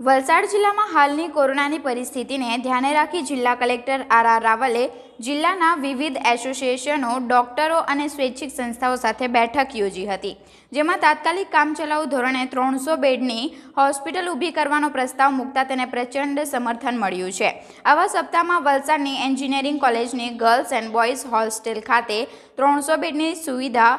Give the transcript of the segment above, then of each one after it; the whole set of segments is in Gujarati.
વલસાડ જિલ્લામાં હાલની કોરોનાની પરિસ્થિતિને ધ્યાને રાખી જિલ્લા કલેક્ટર આર આર રાવલે જિલ્લાના વિવિધ એસોસિએશનો, ડોક્ટરો અને સ્વૈચ્છિક સંસ્થાઓ સાથે બેઠક યોજી હતી, જેમાં તાત્કાલિક કામચલાઉ ધોરણે ત્રણસો બેડની હોસ્પિટલ ઊભી કરવાનો પ્રસ્તાવ મૂકતા તેને પ્રચંડ સમર્થન મળ્યું છે. આવા સપ્તાહમાં વલસાડની એન્જિનિયરિંગ કોલેજની ગર્લ્સ એન્ડ બોયઝ હોસ્ટેલ ખાતે ત્રણસો બેડની સુવિધા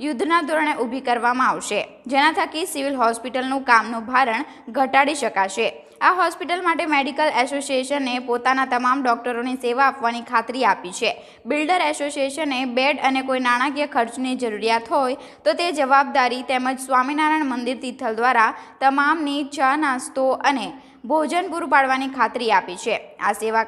યુદ્ધના ધોરણે ઊભી કરવામાં આવશે. જેના થકી સિવિલ હોસ્પિટલનું કામનું ભારણ ઘટાડી શકાશે. આ હોસ્પિટલ માટે મેડિકલ એસોસિએશને પોતાના તમામ ડોક્ટરોની સેવા આપવાની ખાતરી આપી છે. બિલ્ડર એસોસિએશને બેડ અને કોઈ નાણાકીય ખર્ચની જરૂરિયાત હોય તો તે જવાબદારી તેમજ સ્વામિનારાયણ મંદિર તિથલ દ્વારા તમામની ચા નાસ્તો અને ભોજન પૂરું પાડવાની ખાતરી આપી છે. આ સેવા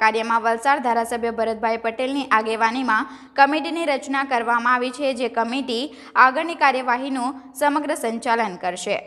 કાર્યમાં વલસાડ ધારાસભ્ય ભરતભાઈ પટેલની આગેવાનીમાં કમિટીની રચના કરવામાં આવી છે, જે કમિટી આગળની કાર્યવાહીનું સમગ્ર સંચાલન કરશે.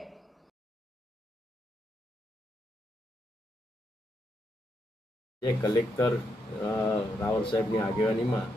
જે કલેક્ટર રાવલ સાહેબની આગેવાનીમાં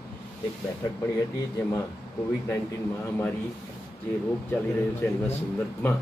એક બેઠક પડી હતી, જેમાં કોવિડ નાઇન્ટીન મહામારી જે રોગ ચાલી રહ્યો છે એના સંદર્ભમાં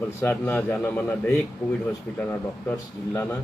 વલસાડના જાનામાના દરેક કોવિડ હોસ્પિટલના ડૉક્ટર્સ, જિલ્લાના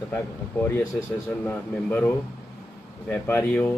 તથા કોરી એસોસિએશનના મેમ્બરો, વેપારીઓ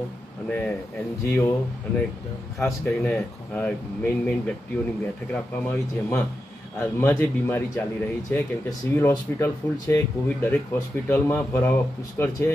અને એનજીઓ અને ખાસ કરીને મેઇન મેઇન વ્યક્તિઓની બેઠક રાખવામાં આવી જેમાં હાલમાં જે બીમારી ચાલી રહી છે, કેમ કે સિવિલ હોસ્પિટલ ફૂલ છે, કોવિડ દરેક હોસ્પિટલમાં ભરાવા પુષ્કળ છે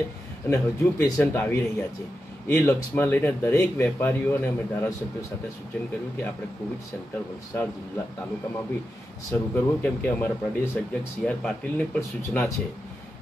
અને હજુ પેશન્ટ આવી રહ્યા છે. એ લક્ષ્યમાં લઈને દરેક વેપારીઓ અને અમે ધારાસભ્યો સાથે સૂચન કર્યું કે આપણે કોવિડ સેન્ટર વલસાડ જિલ્લા તાલુકામાં બી શરૂ કરવું, કેમ કે અમારા પ્રદેશ અધ્યક્ષ સી આર પાટીલની પણ સૂચના છે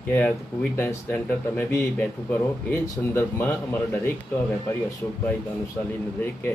કે કોવિડ સેન્ટર તમે બી બેઠું કરો. એ સંદર્ભમાં અમારા દરેક વેપારી અશોકભાઈ ધનુષાલીને દરેકે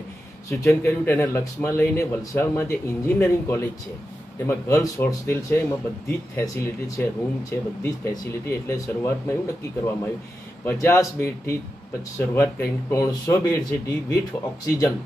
સૂચન કર્યું તેને લક્ષ્યમાં લઈને વલસાડમાં જે એન્જિનિયરિંગ કોલેજ છે, તેમાં ગર્લ્સ હોસ્ટેલ છે, એમાં બધી જ ફેસિલિટી છે, રૂમ છે, બધી જ ફેસિલિટી એટલે શરૂઆતમાં એવું નક્કી કરવામાં આવ્યું. પચાસ બેડથી પછી શરૂઆત કરીને ત્રણસો બેડ છે વિથ ઓક્સિજન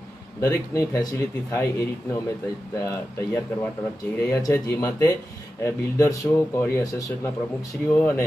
દરેકની ફેસિલિટી થાય એ રીતનું અમે તૈયાર કરવા તરફ જઈ રહ્યા છે, જે માટે બિલ્ડર્સો કોરી એસોસિએશનના પ્રમુખશ્રીઓ અને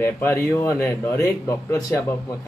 વેપારીઓ અને દરેક ડૉક્ટર્સે આ બાબતમાં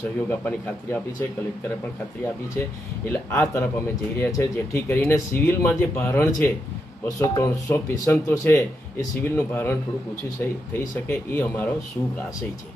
સહયોગ આપવાની ખાતરી આપી છે, કલેક્ટરે પણ ખાતરી આપી છે. એટલે આ તરફ અમે જઈ રહ્યા છે, જેથી કરીને સિવિલમાં જે ભારણ છે, બસો ત્રણસો પેશન્ટો છે, એ સિવિલનું ભારણ થોડુંક ઓછું થઈ શકે એ અમારો શુભ આશય છે.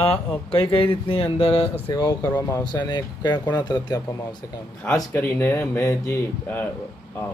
આ કઈ કઈ રીતની અંદર સેવાઓ કરવામાં આવશે અને કયા કોના તરફથી આપવામાં આવશે કામ? ખાસ કરીને મેં જે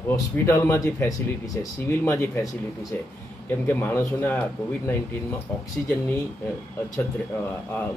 હોસ્પિટલમાં જે ફેસિલિટી છે, સિવિલમાં જે ફેસિલિટી છે, કેમ કે માણસોને આ કોવિડ નાઇન્ટીનમાં ઓક્સિજનની અછત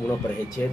ઉણપ રહે છે.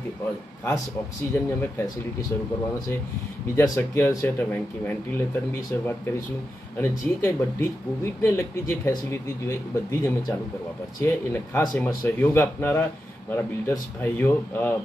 ખાસ ઓક્સિજનની અમે ફેસિલિટી શરૂ કરવાના છે. બીજા શક્ય છે તો વેન્ટિલેટરની બી શરૂઆત કરીશું. અને જે કંઈ બધી જ કોવિડને લગતી જે ફેસિલિટી જોઈએ બધી જ અમે ચાલુ કરવા પર છીએ અને ખાસ એમાં સહયોગ આપનારા મારા બિલ્ડર્સ ભાઈઓ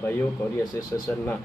ભાઈઓ કોરી એસોસિએશનના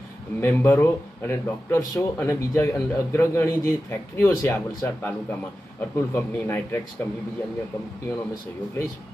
મેમ્બરો અને ડૉક્ટર્સો અને બીજા અગ્રગણી જે ફેક્ટરીઓ છે આ વલસાડ તાલુકામાં અતુલ કંપની નાઇટ્રેક્સ કંપની બીજી અન્ય કંપનીઓનો અમે સહયોગ લઈશું.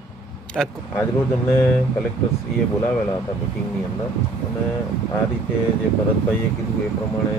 આજરોજ અમને કલેક્ટરશ્રીએ બોલાવેલા હતા મિટિંગની અંદર અને આ રીતે જે ભરતભાઈએ કીધું એ પ્રમાણે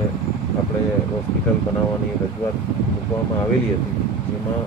આપણે હોસ્પિટલ બનાવવાની રજૂઆત મૂકવામાં આવેલી હતી જેમાં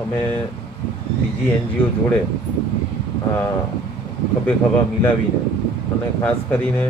અમે બીજી એનજીઓ જોડે આ ખભે ખભા મિલાવીને અને ખાસ કરીને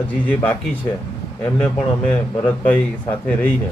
હજી જે બાકી છે એમને પણ અમે ભરતભાઈ સાથે રહીને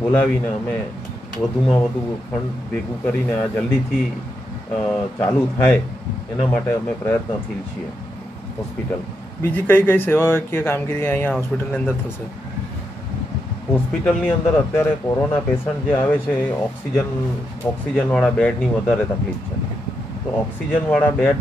બોલાવીને અમે વધુમાં વધુ ફંડ ભેગું કરીને આ જલ્દીથી ચાલુ થાય એના માટે અમે પ્રયત્નશીલ છીએ હોસ્પિટલ. બીજી કઈ કઈ સેવાકીય કામગીરી અહીંયા હોસ્પિટલની અંદર થશે? હોસ્પિટલની અંદર અત્યારે કોરોના પેશન્ટ જે આવે છે એ ઓક્સિજન ઓક્સિજનવાળા બેડની વધારે તકલીફ છે. તો ઓક્સિજનવાળા બેડ,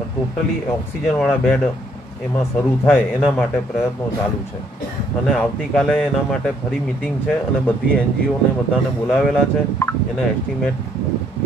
ટોટલી ઓક્સિજનવાળા બેડ એમાં શરૂ થાય એના માટે પ્રયત્નો ચાલુ છે. અને આવતીકાલે એના માટે ફરી મિટિંગ છે અને બધી એનજીઓને બધાને બોલાવેલા છે. એના એસ્ટિમેટ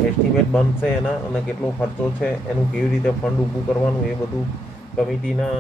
એસ્ટિમેટ બનશે એના અને કેટલો ખર્ચો છે, એનું કેવી રીતે ફંડ ઊભું કરવાનું એ બધું કમિટીના,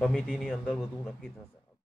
કમિટીની અંદર બધું નક્કી થશે.